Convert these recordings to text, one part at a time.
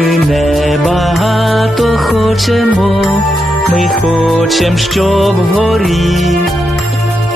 Ми небагато хочемо, ми хочем, щоб вгорі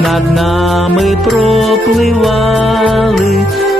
над нами пропливали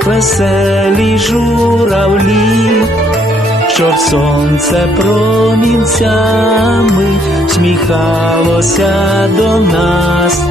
веселі журавлі, щоб сонце промінцями сміхалося до нас.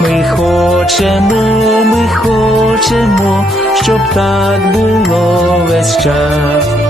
Ми хочемо, ми хочемо, щоб так було весь час.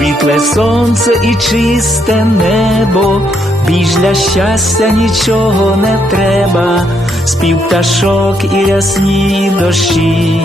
Світле сонце і чисте небо, більш для щастя нічого не треба, спів пташок і рясні дощі,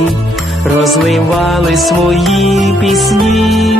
розливали свої пісні,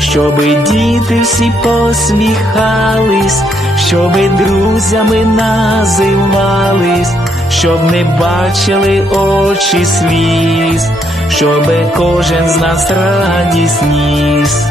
щоби діти всі посміхались, щоби друзями називались, щоб не бачили очі сліз, щоби кожен з нас радість ніс.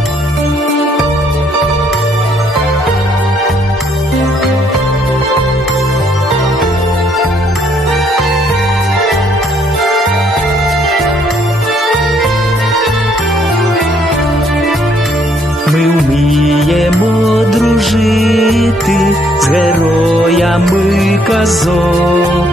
Ми вміємо дружити з героями казок,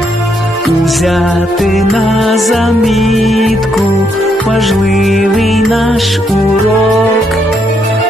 узяти на замітку важливий наш урок,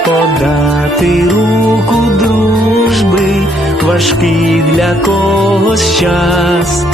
подати руку дружби, важкий для когось час.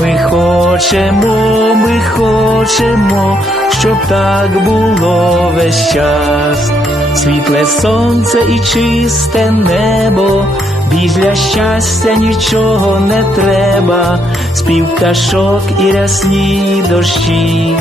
Ми хочемо, ми хочемо, щоб так було весь час. Світле сонце і чисте небо, більш для щастя нічого не треба, спів пташок і рясні дощі,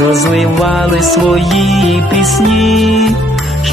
розливали свої пісні,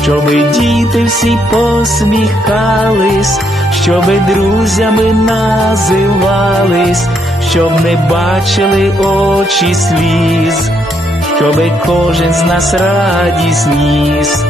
щоби діти всі посміхались, щоби друзями називались, щоб не бачили очі сліз, щоби кожен з нас радість ніс.